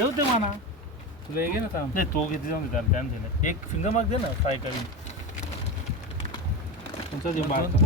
ठेवते म्हणा. तुला एक आहे ना थांब. नाही तो किती जाऊन दे त्याला टाइम दे एक फिंगर मार्क दे ना फ्राय करून. तुमचा जे मार्क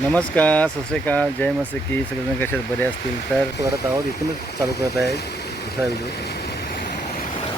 नमस्कार सत श्री अकाल जय मसे की सगळेजण कशात बरे असतील? तर करत आहोत. इथूनच चालू करत आहे दुसरा व्हिडिओ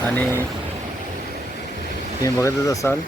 आणि तुम्ही बघतच असाल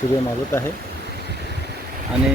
सूर्य मागत आहे. आणि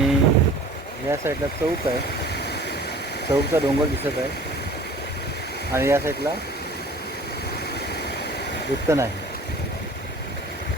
या साईडला चौक आहे. चौकचा डोंगर दिसत आहे. आणि या साईडला उत्तन आहे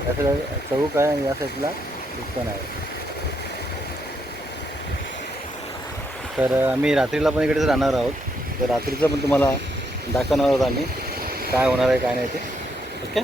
या साईडला चौक आहे आणि या साईडला उत्तन आहे तर आम्ही रात्रीला पण इकडेच राहणार आहोत. तर रात्रीचं पण तुम्हाला दाखवणार आहोत आम्ही काय होणार आहे काय नाही ते. ओके?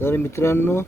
तर मित्रांनो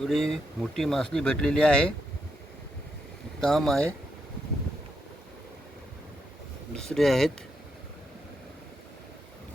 एवढी मोठी मासली भेटलेली आहे. ताम आहे. दुसरे आहेत.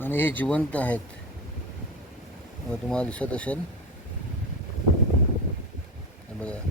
आणि हे जिवंत आहेत. तुम्हाला दिसत असेल. बघा.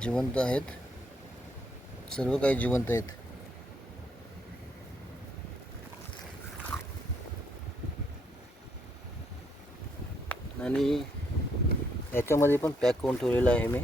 जिवंत आहेत. सर्व काही जिवंत आहेत आणि याच्यामध्ये पण पॅक करून ठेवलेलं आहे मी.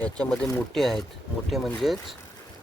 याच्यामध्ये मोठे आहेत. मोठे म्हणजेच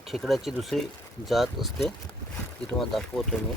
खेकड्याची दुसरी जात असते. ती तुम्हाला दाखवतो मी.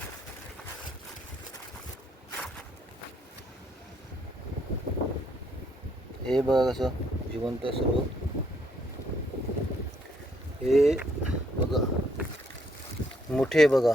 हे बघा कसं जिवंत आहे सर्व. हे बघा. मोठे बघा.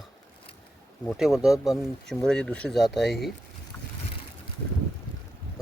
मोठे बोलतात पण चिंबऱ्याची दुसरी जात आहे ही.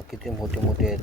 किती मोठे मोठे आहेत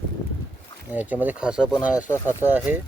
आणि याच्यामध्ये खासा पण हा असा खासा आहे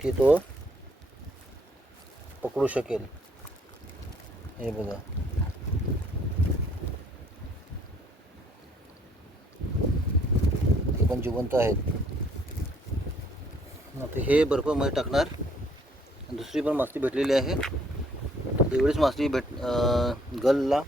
की तो पकडू शकेल. हे बघा. ते पण जिवंत आहेत. आता हे बर्फामध्ये टाकणार. दुसरी पण मासली भेटलेली आहे. एवढीच मासली भेट गलला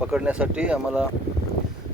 पकडण्यासाठी आम्हाला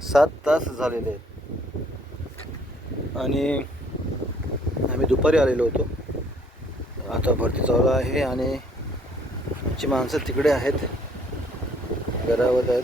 सात तास झालेले आहेत. आणि आम्ही दुपारी आलेलो होतो. आता भरती चालू आहे आणि आमची माणसं तिकडे आहेत. घरावर आहेत.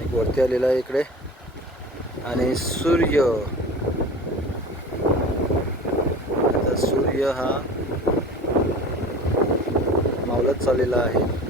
एक वरती आलेला आहे इकडे. आणि सूर्य. सूर्य हा मावलत चाललेला आहे.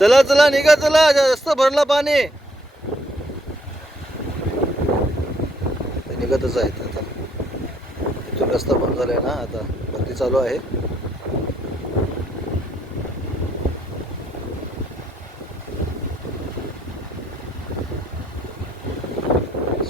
चला चला निघा चला. जास्त भरला पाणी. निघतच आहेत आता. इथून रस्ता बंद झालाय ना आता. भरती चालू आहे.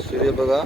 सूर्य बघा.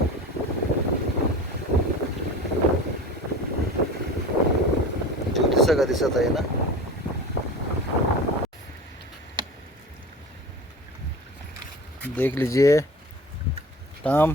ज्योती का दिसत आहे ना? देख लीजिए। ताम।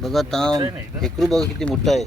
बघा ताम। एकरू बघा किती मोठा आहे.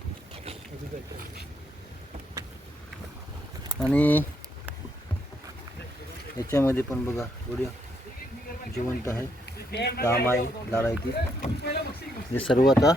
आणि याच्यामध्ये पण बघा थोडी जिवंत आहे. ताम आहे लाल आहे ती. हे सर्व आता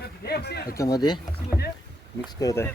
याच्यामध्ये मिक्स करत आहे.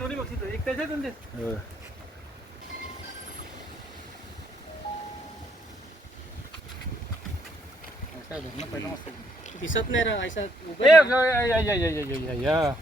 दिसत नाही रे ऐसा उभं ए, धरा. या, या, या, या, या, या, या, या.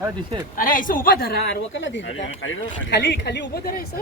हा, दिसेल. अरे ऐसा उभा धरा अरवकाला दे खाली खाली उभं धरा ऐसा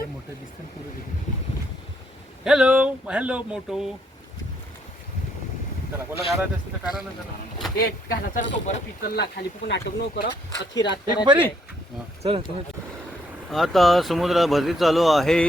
हॅलो हॅलो मोटो चला कोणाला काढायचं असतं तर काढा ना जरा. ते घालाचा तो बरं पिकलला खाली फुकून नाटक नको करा अख्खी रात एक करायची बरी आहे. चला चला. आता समुद्र भरती चालू आहे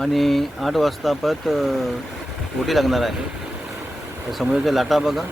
आणि आठ वाजता परत अ, ओटी लागणार आहे. तर समुद्राच्या लाटा बघा.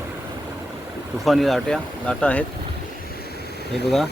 तुफानी लाट्या लाटा आहेत. हे बघा.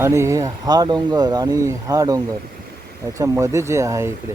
आणि हे हा डोंगर आणि हा डोंगर याच्यामध्ये जे आहे इकडे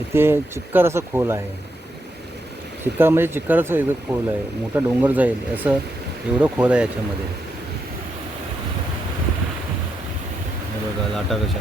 इथे चिक्कर असं खोल आहे. चिक्कार म्हणजे चिक्कारच एकदम खोल आहे. मोठा डोंगर जाईल असं एवढं खोल आहे याच्यामध्ये. बघा लाटा कशा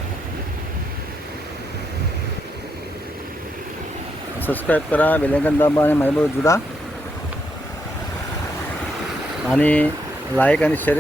सबस्क्राईब करा बेलायकन दाबा आणि माझ्याबरोबर जुडा. आणि लाईक आणि शेअर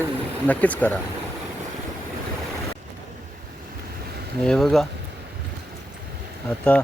नक्कीच करा. हे बघा. आता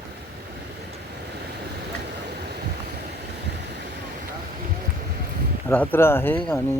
रात्र आहे आणि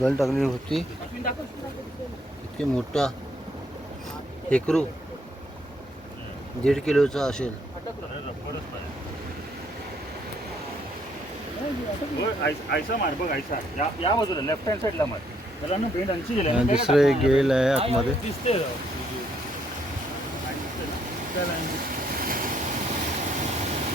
गल टाकलेली होती. इतकी मोठा हेकरू. दीड किलोचा असेल. दुसरं गेल आहे आतमध्ये.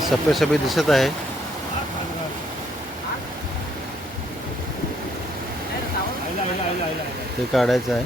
सफेद सफेद दिसत आहे. ते काढायचं आहे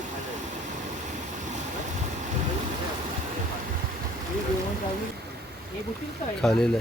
खालेलं आहे एक बुद्धीला ते आहे त्याचंच आहे त्याला ते- जाऊ दे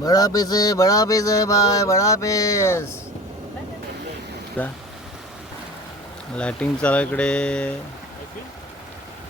बडा पीस आहे. बडा पीस आहे बाय बडा पीस लाइटिंग चालू आहे इकडे.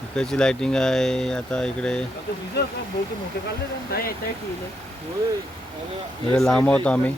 इकडची लाइटिंग आहे आता इकडे. इकडे लांब आहोत आम्ही.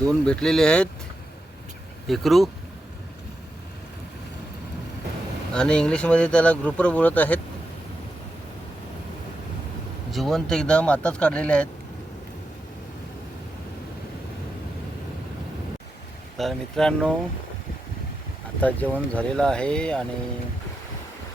दोन भेटलेले आहेत. एकरू. आणि इंग्लिशमध्ये त्याला ग्रुपवर बोलत आहेत. जिवंत एकदम आताच काढलेले आहेत. तर मित्रांनो आता जेवण झालेलं आहे आणि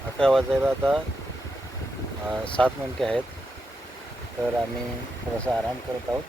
अकरा वाजायला आता सात मिनटे आहेत. तर आम्ही थोडासा आराम करत आहोत.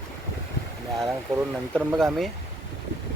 आणि आराम करून नंतर मग आम्ही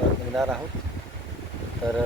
निघणार आहोत. तर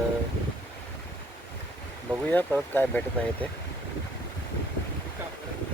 बघूया परत काय भेटत आहे ते.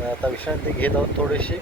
आता विश्रांती घेत आहोत थोडीशी.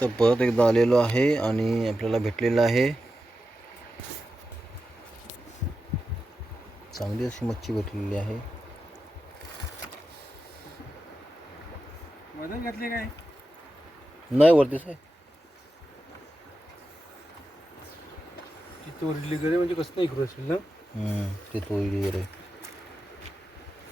तर परत एकदा आलेलो आहे आणि आपल्याला भेटलेलं आहे. चांगली अशी मच्छी भेटलेली आहे. नाही वरतीच आहे. किती ओरडली गरे म्हणजे कसं नाही करू असेल ना? हम्म, ते तोडली वगैरे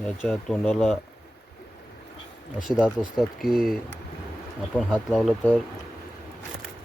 याच्या तोंडाला असे दात असतात की आपण हात लावला तर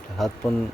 हात पण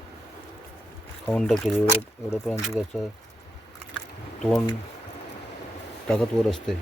खाऊन टाकेल. एवढं एवढ्यापर्यंत त्याचं तोंड ताकदवर असते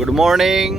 गुड मॉर्निंग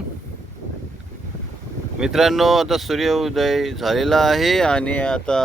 मित्रांनो आता सूर्योदय झालेला आहे आणि आता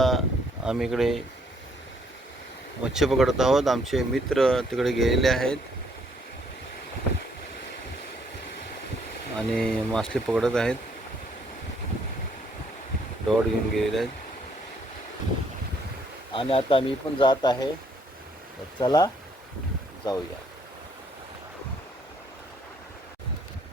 आम्ही इकडे मच्छी पकडत आहोत. आमचे मित्र तिकडे गेलेले आहेत. आणि मासे पकडत आहेत. डॉट घेऊन गेलेले आहेत. आणि आता मी पण जात आहे. चला जाऊया.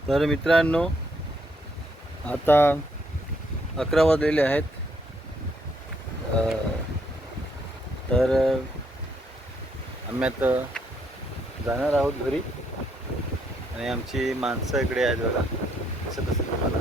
तर मित्रांनो आता अकरा वाजलेले आहेत. तर आम्ही आता जाणार आहोत घरी. आणि आमची माणसं इकडे आहेत बघा. दिसत असेल तुम्हाला?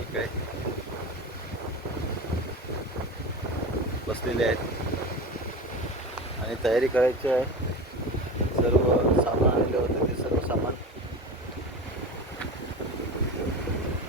इकडे बसलेले आहेत. आणि तयारी करायची आहे सर्व सामान आणले होते ते सर्व सामान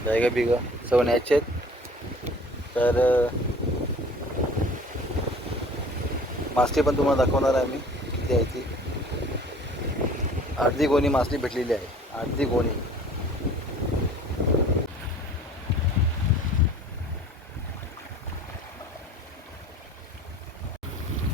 जायगा बिगा? सर्व न्यायचे आहेत. तर मासली पण तुम्हाला दाखवणार आहे मी. किती आहे ती? अर्धी गोणी मासली भेटलेली आहे. अर्धी गोणी.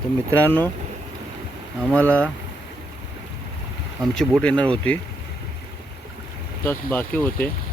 तर मित्रांनो आम्हाला आमची बोट येणार होती. तस बाकी होते.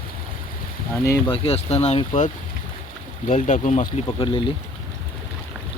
आणि बाकी असताना आम्ही परत गल टाकून मासली पकडलेली.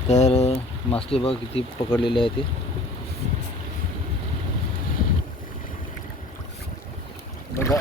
तर मासली बघा किती पकडलेली आहे ती. बघा.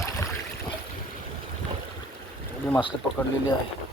मासली पकडलेली आहे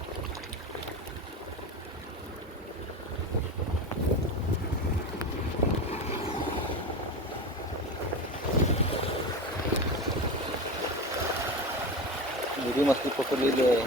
एवढी मासली पकडलेली आहे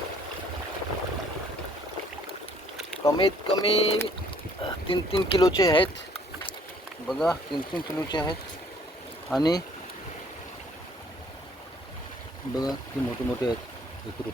कमीत कमी तीन तीन किलोचे आहेत. बघा तीन तीन किलोचे आहेत. आणि बघा किती मोठे मोठे आहेत.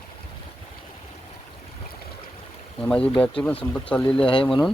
आणि माझी बॅटरी पण संपत चाललेली आहे म्हणून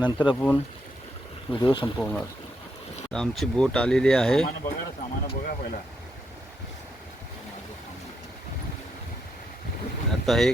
नंतर आपण व्हिडिओ संपवणार. आमची बोट आलेली आहे. आता हे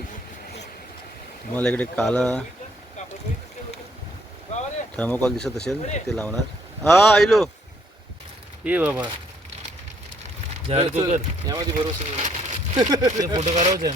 तुम्हाला इकडे काला थर्मोकॉल दिसत असेल ते लावणार. हा आईलो ये बाबा. झाड तो कर. यामध्ये भरोसा ते फोटो काढायचे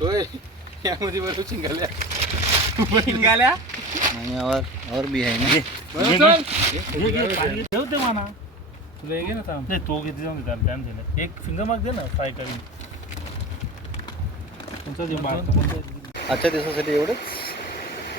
होय यामध्ये भरोसा शिंगाल्या. शिंगाल्या? आणि और और भी आहे ना. ठेवते म्हणा. तुला घे ना थांब. नाही तो किती जाऊन देतात टाइम एक फिंगर मार्क दे ना फ्राय करून तुमचा जे मार्क आजच्या दिवसासाठी एवढंच.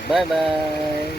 Bye bye.